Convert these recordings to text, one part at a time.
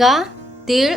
शेंगा तीळ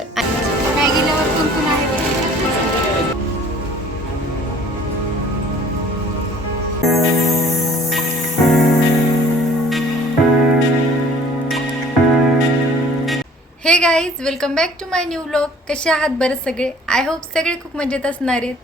हे guys welcome back to my new vlog कसे आहात बरं सगळे? आय होप सगळे खूप मजेत असणार आहेत.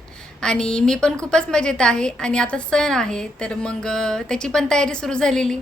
आणि मी पण खूपच मजेत आहे. आणि आता सण आहे तर मग त्याची पण तयारी सुरू झालेली.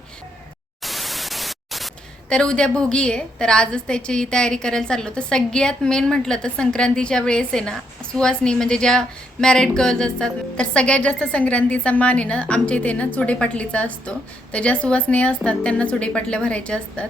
तर उद्या भोगी आहे. तर आजच त्याची तयारी करायला चाललो. तर सगळ्यात मेन म्हटलं तर संक्रांतीच्या वेळेस आहे ना सुवासनी म्हणजे ज्या मॅरिड गर्ल्स असतात तर सगळ्यात जास्त संक्रांतीचा मान आहे ना आमच्या इथे ना चुडेपाटलीचा असतो. तर ज्या सुवासनी असतात त्यांना चुडेपाटल्या भरायच्या असतात.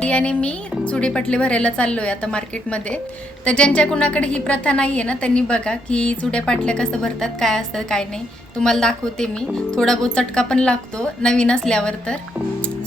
ती आणि मी चुडेपाटले भरायला चाललोय आता मार्केटमध्ये. तर ज्यांच्या कुणाकडे ही प्रथा नाही आहे ना त्यांनी बघा की चुड्या पाटल्या कसं भरतात काय असतं काय नाही. तुम्हाला दाखवते मी. थोडा बहुत चटका पण लागतो नवीन असल्यावर तर.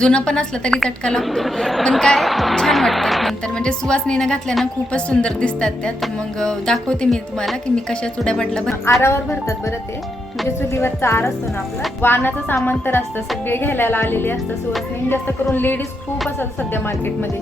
जुनं पण असलं तरी चटका लागतो. पण काय छान वाटतात नंतर. म्हणजे सुवासनीनं घातल्यानं खूपच सुंदर दिसतात त्या. तर मग दाखवते मी तुम्हाला की मी कशा चुड्या पाटला भर आरावर भरतात बरं ते. म्हणजे चुलीवरचा आर असतो ना आपला. वाहनाचं सामान तर असतं. सगळे घ्यायला आलेले असतं सुवासनी जास्त करून लेडीज खूप असतात सध्या मार्केटमध्ये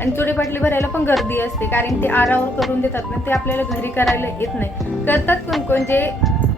आणि चुडे पाटली भरायला पण गर्दी असते कारण ते आरावर करून देतात ना ते आपल्याला घरी करायला येत नाही. करतात कोण कोण जे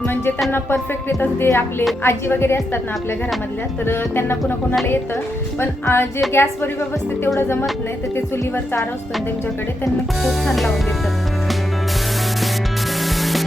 म्हणजे त्यांना परफेक्ट येतात ते आपले आजी वगैरे असतात ना आपल्या घरामधल्या तर त्यांना कुणा कोणाला येतं. पण जे गॅसवर व्यवस्थित तेवढं जमत नाही तर ते चुलीवरचा चार असतो त्यांच्याकडे त्यांना खूप छान लावून देतात.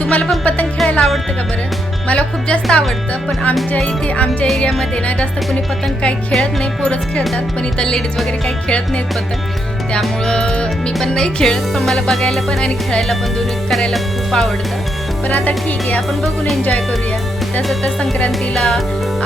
तुम्हाला पण पतंग खेळायला आवडतं का बरं? मला खूप जास्त आवडतं पण आमच्या इथे आमच्या एरियामध्ये ना जास्त कोणी पतंग काही खेळत नाही पोरच खेळतात पण इथं लेडीज वगैरे काही खेळत नाहीत पतंग. त्यामुळं मी पण नाही खेळत पण मला बघायला पण आणि खेळायला पण दोन्ही करायला खूप आवडतं. पण आता ठीक आहे आपण बघून एन्जॉय करूया. तसं तर संक्रांतीला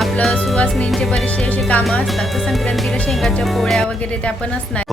आपलं सुवासनींचे बरेचसे असे कामं असतात तर संक्रांतीला शेंगाच्या पोळ्या वगैरे त्या पण असणार.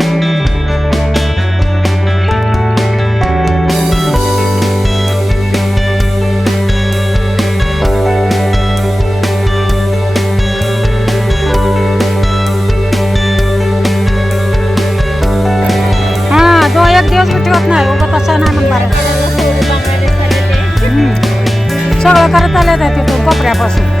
तिथून कोपऱ्यापासून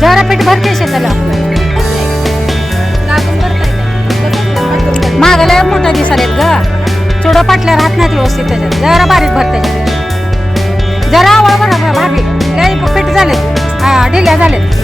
जरा पीठ भरते शेताला मागल्या मोठा दिसायला ग. चुडं पाटल्या राहत नाहीत व्यवस्थित त्याच्यात. जरा बारीक भरते जरा आवळ बरं भाभी लय पीठ झाले हा ढिल्या झालेत.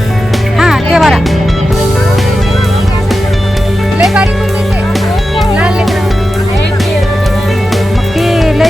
हा ते बरा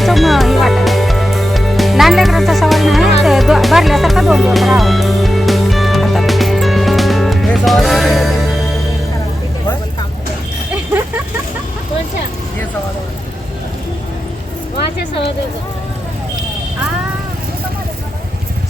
ती चम ही वाटत लहान लेकरांचा सवाल नाही दो- भरल्यासारखा दोन दिवस राहावं.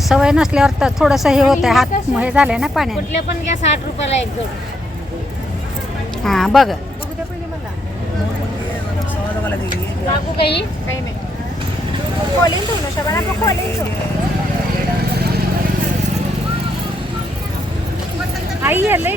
सवय नसल्यावर तर थोडंसं हे होतं हात हे झाले ना कुठले पण घ्या साठ रुपयाला एक जोड. हा बघ.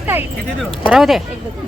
काही राहू दे.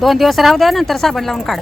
दोन दिवस राहू दे नंतर साबण लावून काढ.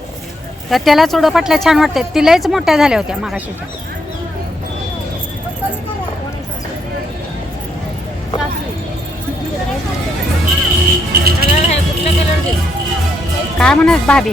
तर त्याला चुडं पाटल्या छान वाटते. ती लयच मोठ्या झाल्या होत्या मागाशी. काय म्हणत भाभी?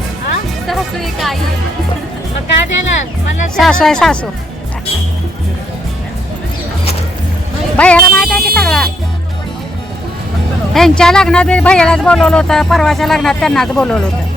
मग काय देणार? मला सासू आहे सासू. भैयाला माहीत आहे की सगळं? त्यांच्या लग्नात भैयालाच बोलवलं होतं परवाच्या लग्नात त्यांनाच बोलवलं होतं.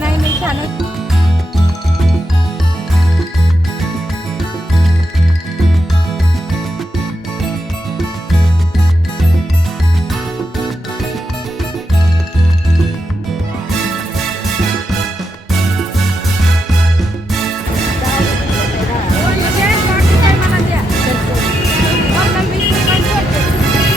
नाही नाही छानच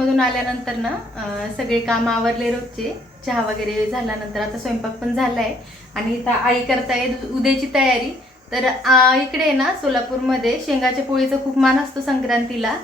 मधून आल्यानंतर ना सगळे काम आवरले रोजचे. चहा वगैरे झाल्यानंतर आता स्वयंपाक पण झालाय. आणि इथं आई करताय उद्याची तयारी. तर इकडे आहे ना सोलापूरमध्ये शेंगाच्या पोळीचा खूप मान असतो संक्रांतीला.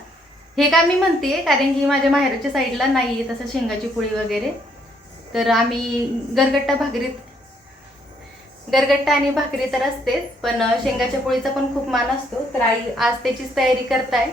हे का मी म्हणते कारण की माझ्या माहेरच्या साईडला नाही आहे तसं शेंगाची पोळी वगैरे. तर आम्ही गरगट्टा भाकरीत गरगट्टा आणि भाकरी तर असतेच पण शेंगाच्या पोळीचा पण खूप मान असतो. तर आई आज त्याचीच तयारी करताय.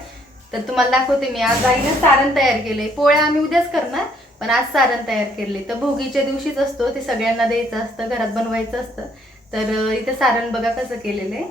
तर तुम्हाला दाखवते मी. आज आईनं सारण तयार केले पोळ्या आम्ही उद्याच करणार पण आज सारण तयार केले तर भोगीच्या दिवशीच असतो ते सगळ्यांना द्यायचं असतं घरात बनवायचं असतं. तर इथे इथं सारण बघा कसं केलेलं आहे.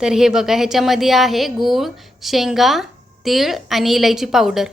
तर हे बघा ह्याच्यामध्ये आहे गूळ शेंगा तीळ आणि इलायची पावडर.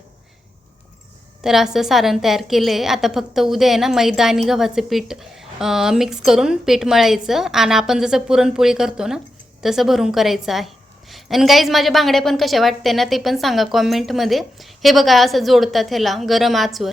तर असं सारण तयार केलं आहे आता फक्त उद्या आहे ना मैदा आणि गव्हाचं पीठ मिक्स करून पीठ मळायचं. आणि आपण जसं पुरणपोळी करतो ना तसं भरून करायचं आहे. आणि गाईज माझ्या बांगड्या पण कशा वाटते ना ते पण सांगा कॉमेंटमध्ये हे बघा असं जोडतात ह्याला गरम आचवर.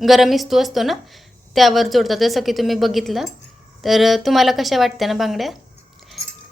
गरम इस्तू असतो ना त्यावर जोडतात. जसं की तुम्ही बघितलं. तर तुम्हाला कशा वाटत्या ना बांगड्या?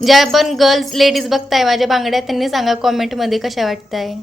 ज्या पण गर्ल्स लेडीज बघताय माझ्या बांगड्या त्यांनी सांगा कॉमेंटमध्ये कशा वाटताय.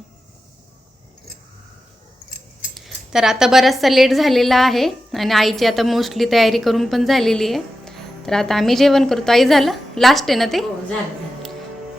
तर आता बराचसा लेट झालेला आहे आणि आईची आता मोस्टली तयारी करून पण झालेली आहे. तर आता आम्ही जेवण करतो. आई झालं? लास्ट आहे ना ते?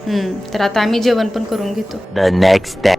हम्म, तर आता आम्ही जेवण पण करून घेतो. The next day.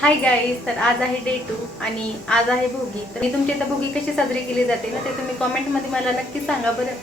Hi guys तर आज आहे डे टू आणि आज आहे भोगी. तर मी तुमच्या इथं भोगी कशी साजरी केली जाते ना ते तुम्ही कॉमेंटमध्ये मला नक्की सांगा बरं.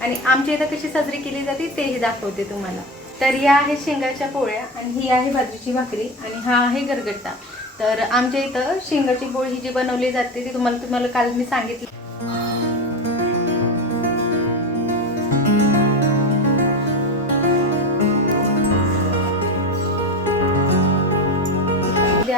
आणि आमच्या इथं कशी साजरी केली जाते तेही दाखवते तुम्हाला. तर या आहे शेंगाच्या पोळ्या आणि ही आहे बाजरीची भाकरी आणि हा आहे गरगट्टा. तर आमच्या इथं शेंगाची पोळी ही जी बनवली जाते ती तुम्हाला तुम्हाला काल मी सांगितली.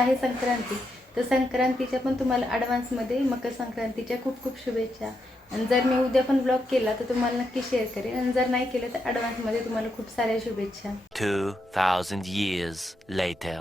आहे संक्रांती. तर संक्रांतीच्या पण तुम्हाला ॲडव्हान्समध्ये मकर संक्रांतीच्या खूप खूप शुभेच्छा. आणि जर मी उद्या पण ब्लॉग केला तर तुम्हाला नक्की शेअर करेन. आणि जर नाही केलं तर ॲडव्हान्समध्ये तुम्हाला खूप साऱ्या शुभेच्छा. 2,000 years later.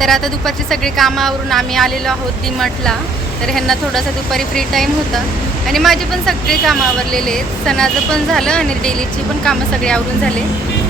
तर आता दुपारची सगळी कामं आवरून आम्ही आलेलो आहोत डीमार्टला. तर ह्यांना थोडासा दुपारी फ्री टाईम होता. आणि माझे पण सगळे कामं आवरलेले आहेत. सणाचं पण झालं आणि डेलीची पण कामं सगळे आवरून झाले.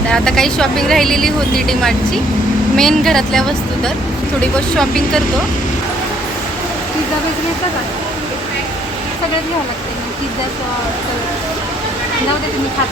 तर आता काही शॉपिंग राहिलेली होती डीमार्टची मेन घरातल्या वस्तू तर. थोडी बहुत शॉपिंग करतो. पिझ्झा बेस घेता का? सगळ्यात घ्यावं लागते. पिझ्झा सॉस जाऊ दे तुम्ही खात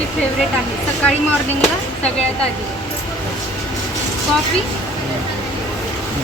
हस्बंडची फेवरेट आहे. सकाळी मॉर्निंगला सगळ्यात आधी. कॉफी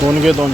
दोन घे दोन.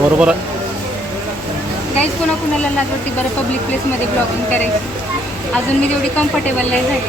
बरोबर आहे. गाईज कोणा कुणाला लागवती बरं पब्लिक प्लेसमध्ये ब्लॉगिंग करायची? अजून मी तेवढी कम्फर्टेबल नाही झाली.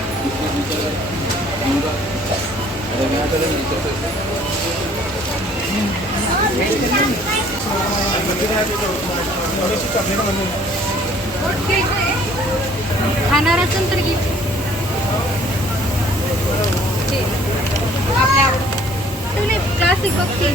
खाणार असेल तर घे. घे. आपल्या आवडतं क्लासिक बघते.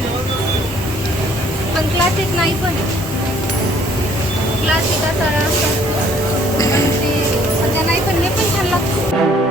पण क्लासिक नाही पण. क्लासिक असा पण ते सध्या नाही पण हे पण छान लागतो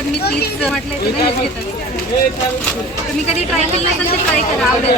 पण मी तीच म्हटलं तर तुम्ही कधी ट्राय केलं असेल तर ट्राय करा आवडेल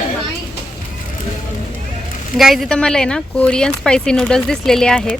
गाईज इथं मला आहे ना कोरियन स्पायसी नूडल्स दिसलेले आहेत.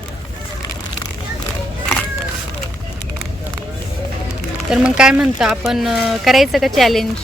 तर मग काय म्हणता आपण करायचं का चॅलेंज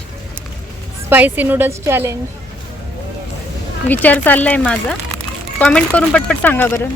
स्पायसी नूडल्स चॅलेंज विचार चाललाय माझा. कॉमेंट करून पटपट सांगा बरं.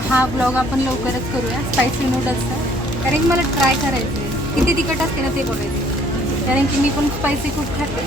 हा ब्लॉग आपण लवकरच करूया स्पायसी नूडल्सचा कारण की मला ट्राय करायचं आहे किती तिखट असते ना ते बघायचं कारण की मी पण स्पायसी खूप खाते.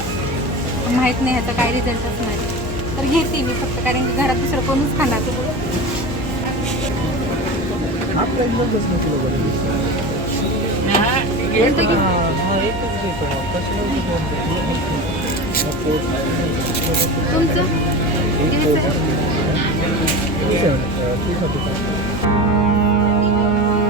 माहीत नाही ह्याचा काय रिझल्ट असणार तर घेते मी फक्त कारण की घरात दुसरं कोणच खाणार कोणतं तुमचं? घ्यायचं आहे?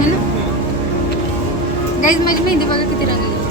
है ना गाईज माझी मेहंदी बघा किती रंगली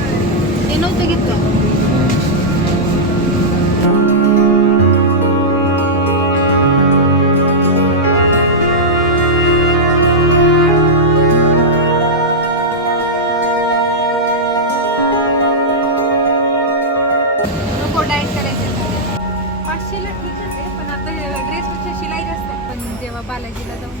बालाजीला जाऊन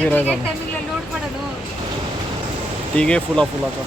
फिरायला एका timing ला लोड पडत हो. फुला फुलाचा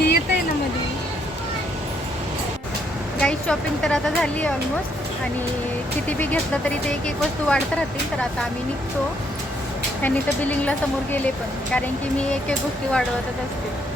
येत आहे ना मध्ये. काही शॉपिंग तर आता झाली ऑलमोस्ट आणि किती बी घेतलं तरी ते एक एक वस्तू वाढत राहतील तर आता आम्ही निघतो. त्यांनी तर बिलिंगला समोर गेले पण. कारण की मी एक एक गोष्टी वाढवतच असते.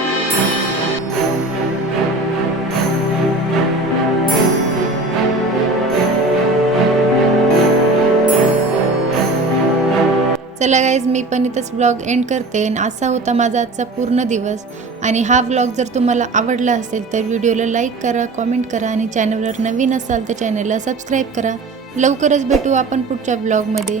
गाईज पण इथंच ब्लॉग एंड करते. आणि असा होता माझा आजचा पूर्ण दिवस. आणि हा ब्लॉग जर तुम्हाला आवडला असेल तर व्हिडिओला लाईक करा कॉमेंट करा आणि चॅनलवर नवीन असाल तर चॅनलला सबस्क्राईब करा. लवकरच भेटू आपण पुढच्या ब्लॉगमध्ये